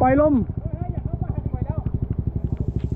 ปล่อยลม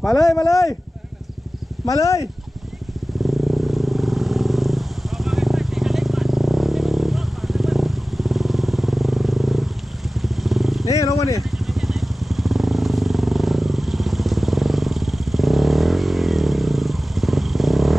มาเลย มาเลย มาเลยนี่ลงมานี่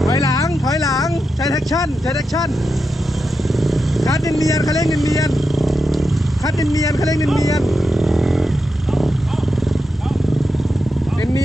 ถอยหลัง ถอยหลัง ใช้แท็กชั่น ใช้แท็กชั่น คัดเนียนๆเขาเร่งเนียนๆคัดเนียนๆเขาเร่งเนียนๆ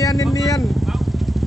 เนียนเนียน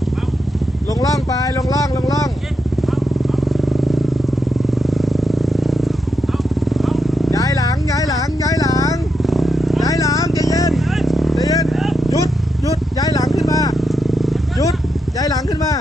ๆลงล่องไปลงล่องลงล่องย้ายหลังย้ายหลังย้ายหลังย้ายหลังใจเย็นใจเย็นหยุดหยุดย้ายหลังขึ้นมาหยุดย้ายหลังขึ้นมา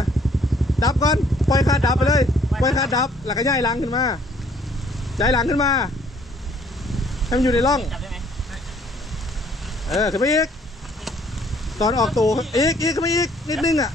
ดับก่อนปล่อยคาดับไปเลยปล่อยคาดับแล้วก็ย้ายหลังขึ้นมาย้ายหลังขึ้นมาให้มันอยู่ในร่องเออขึ้นไปอีก ตอนออกตัวอีกอีกขึ้นไปอีกนิดนึงอะ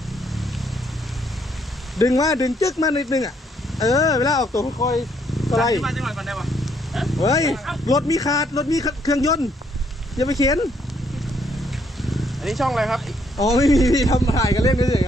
ดึงมาดึงจึ๊กมานิดนึงอะ เออเวลาออกตัวค่อยๆสไลด์มาจังหวัดก่อนได้ปะเฮ้ยรถมีขาดรถมีเครื่องยนต์อย่าไปเขียนอันนี้ช่องอะไรครับ อ๋อไม่มีพี่ทำถ่ายกันเล่นเฉยๆครับ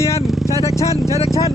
นียน ใช้แท็กชั่น ใช้แท็กชั่น